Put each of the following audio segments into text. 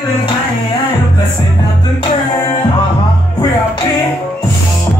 Feeling I am blessing out the ground. Where I've been,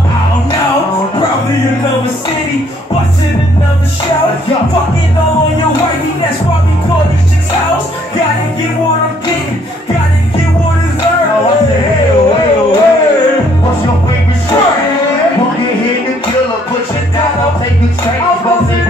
I don't know. Probably another city, watching another show. Yeah. Fucking all on your wifey, that's why we call these chicks house. Gotta get what I'm getting, gotta get what is earned. Now I say, hey, oh, hey, oh, hey. What's your favorite? Won't get hit and kill or put you down. I'll take train.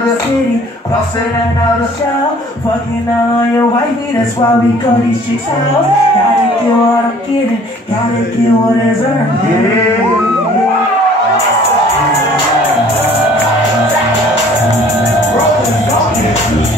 another city, busting another show. Fucking out on your wifey, that's why we call these chicks house. Gotta get what I'm getting, gotta get what is earned. Yeah.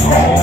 What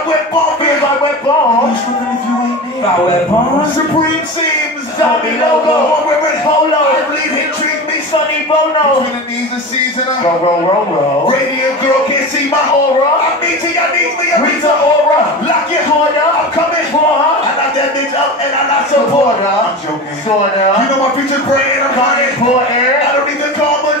wet ball, here's my wet ball. You slipping if you ain't there. Bow at Bond. Supreme seems zombie logo. Polo. I believe he treat me Sonny Bono. Between the knees and season Roll, roll, roll, roll. Radiant girl can't see my aura. I need to, I need me aura. Lock your horn up. I'm coming for her. I knock that bitch up and I not support her. I'm joking. Sorta. You know my future's bright I'm hot important. I don't need the karma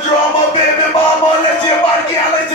drama, baby mama. Let's your body get let's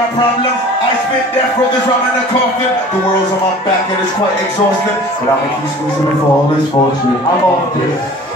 You know I spit death row this rhyme in a coffin. The world's on my back and it's quite exhausting. But I'ma keep squeezing it for all this fortune. I'm off this.